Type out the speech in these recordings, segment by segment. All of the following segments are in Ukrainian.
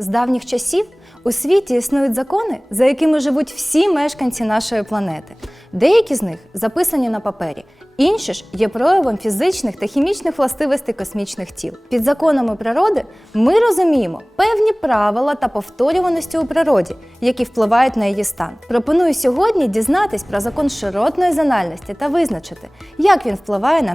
З давніх часів у світі існують закони, за якими живуть всі мешканці нашої планети. Деякі з них записані на папері, інші ж є проявом фізичних та хімічних властивостей космічних тіл. Під законами природи ми розуміємо певні правила та повторюваності у природі, які впливають на її стан. Пропоную сьогодні дізнатись про закон широтної зональності та визначити, як він впливає на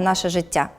наше життя.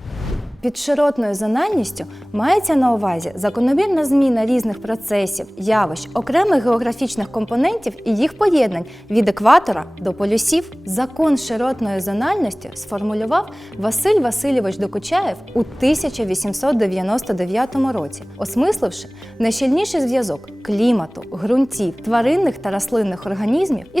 Під широтною зональністю мається на увазі закономірна зміна різних процесів, явищ, окремих географічних компонентів і їх поєднань від екватора до полюсів. Закон широтної зональності сформулював Василь Васильович Докучаєв у 1899 році, осмисливши найщільніший зв'язок клімату, ґрунтів, тваринних та рослинних організмів і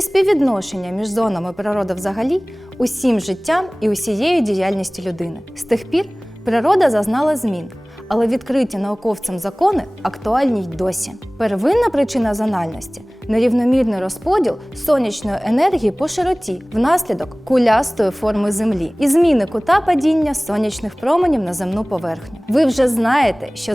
співвідношення між зонами природи взагалі, усім життям і усією діяльністю людини. З тих пір Природа зазнала змін, але відкриті науковцям закони актуальні й досі. Первинна причина зональності нерівномірний розподіл сонячної енергії по широті внаслідок кулястої форми Землі і зміни кута падіння сонячних променів на земну поверхню. Ви вже знаєте, що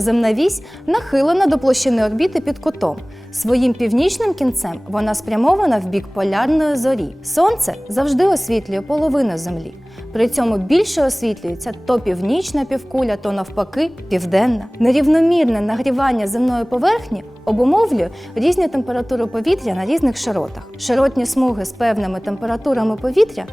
земна вісь нахилена до площини орбіти під кутом. Своїм північним кінцем вона спрямована в бік полярної зорі. Сонце завжди освітлює половину Землі. При цьому більше освітлюється то північна півкуля, то навпаки південна. Нерівномірне нагрівання земної поверхні обумовлює різні температури повітря на різних широтах. Широтні смуги з певними температурами повітря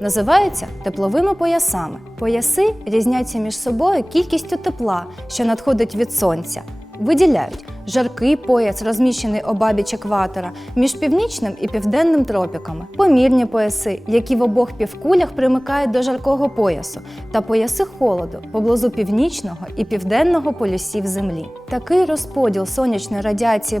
називаються тепловими поясами. Пояси різняться між собою кількістю тепла, що надходить від сонця. Виділяють жаркий пояс, розміщений обабіч екватора між північним і південним тропіками, помірні пояси, які в обох півкулях примикають до жаркого поясу, та пояси холоду поблизу північного і південного полюсів Землі. Такий розподіл сонячної радіації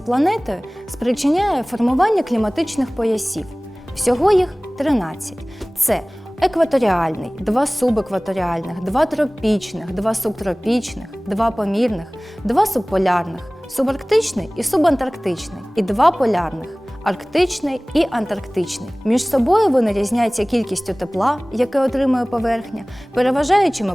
планетою спричиняє формування кліматичних поясів. Всього їх 13. Це екваторіальний, два субекваторіальних, два тропічних, два субтропічних, два помірних, два субполярних, субарктичний і субантарктичний, і два полярних. Арктичний і антарктичний. Між собою вони різняться кількістю тепла, яке отримує поверхня, переважаючими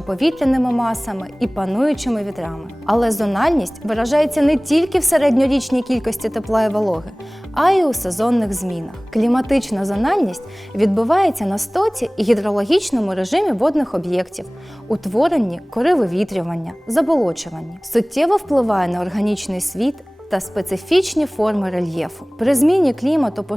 повітряними масами і пануючими вітрами. Але зональність виражається не тільки в середньорічній кількості тепла і вологи, а й у сезонних змінах. Кліматична зональність відбувається на стоці і гідрологічному режимі водних об'єктів, утворенні кори вивітрювання, заболочування. Суттєво впливає на органічний світ та специфічні форми рельєфу. При зміні клімату по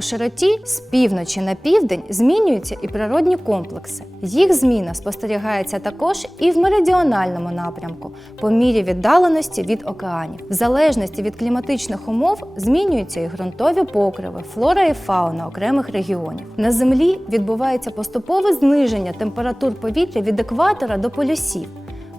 широті з півночі на південь змінюються і природні комплекси. Їх зміна спостерігається також і в меридіональному напрямку, по мірі віддаленості від океанів. В залежності від кліматичних умов змінюються і ґрунтові покриви, флора і фауна окремих регіонів. На землі відбувається поступове зниження температур повітря від екватора до полюсів.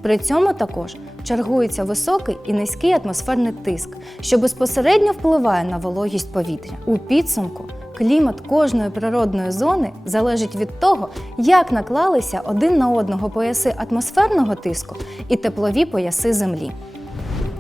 При цьому також чергується високий і низький атмосферний тиск, що безпосередньо впливає на вологість повітря. У підсумку клімат кожної природної зони залежить від того, як наклалися один на одного пояси атмосферного тиску і теплові пояси Землі.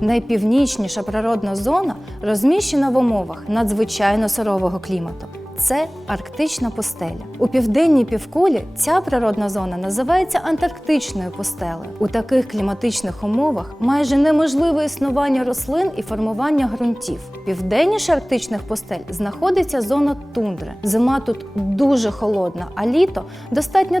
Найпівнічніша природна зона розміщена в умовах надзвичайно сурового клімату. Це арктична пустеля. У південній півкулі ця природна зона називається антарктичною пустелею. У таких кліматичних умовах майже неможливе існування рослин і формування ґрунтів. Південніше арктичних пустель знаходиться зона тундри. Зима тут дуже холодна, а літо достатньо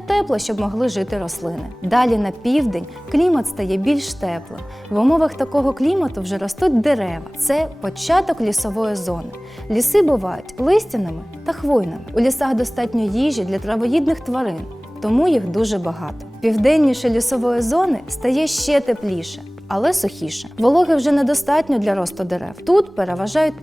тепло, щоб могли жити рослини. Далі на південь клімат стає більш теплим. В умовах такого клімату вже ростуть дерева. Це початок лісової зони. Ліси бувають листяними та хвойними. У лісах достатньо їжі для травоїдних тварин, тому їх дуже багато. Південніше лісової зони стає ще тепліше. Але сухіше. Вологи вже недостатньо для росту дерев. Тут переважають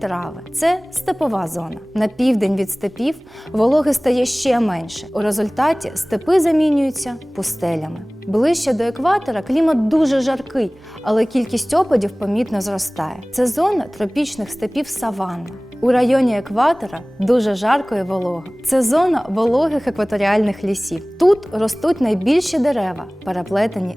трави. Це степова зона. На південь від степів вологи стає ще менше. У результаті степи замінюються пустелями. Ближче до екватора клімат дуже жаркий, але кількість опадів помітно зростає. Це зона тропічних степів саванна. У районі екватора дуже жарко і волого. Це зона вологих екваторіальних лісів. Тут ростуть найбільші дерева, переплетені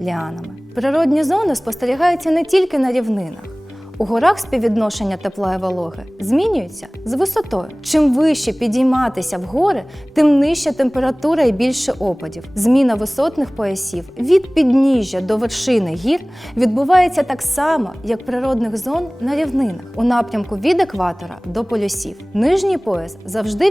ліанами. Природні зони спостерігаються не тільки на рівнинах. У горах співвідношення тепла і вологи змінюється з висотою. Чим вище підійматися в гори, тим нижча температура і більше опадів. Зміна висотних поясів від підніжжя до вершини гір відбувається так само, як природних зон на рівнинах у напрямку від екватора до полюсів. Нижній пояс завжди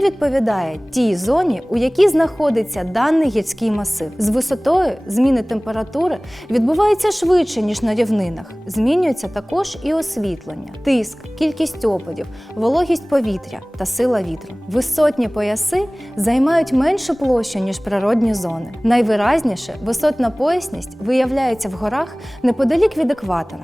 відповідає тій зоні, у якій знаходиться даний гірський масив. З висотою зміни температури відбуваються швидше ніж на рівнинах. Змінюється також і освітлення, тиск, кількість опадів, вологість повітря та сила вітру. Висотні пояси займають меншу площу ніж природні зони. Найвиразніше висотна поясність виявляється в горах неподалік від екватора.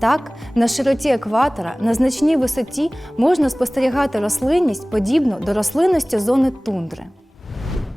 Так, на широті екватора на значній висоті можна спостерігати рослинність подібну до рослинності зони тундри.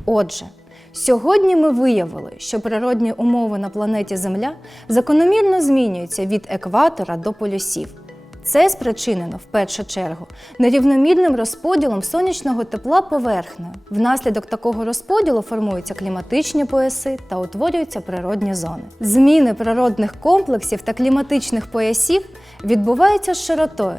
Отже, сьогодні ми виявили, що природні умови на планеті Земля закономірно змінюються від екватора до полюсів. Це спричинено в першу чергу нерівномірним розподілом сонячного тепла поверхнею. Внаслідок такого розподілу формуються кліматичні пояси та утворюються природні зони. Зміни природних комплексів та кліматичних поясів відбуваються з широтою.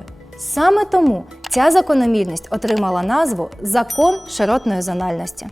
Саме тому ця закономірність отримала назву закон широтної зональності.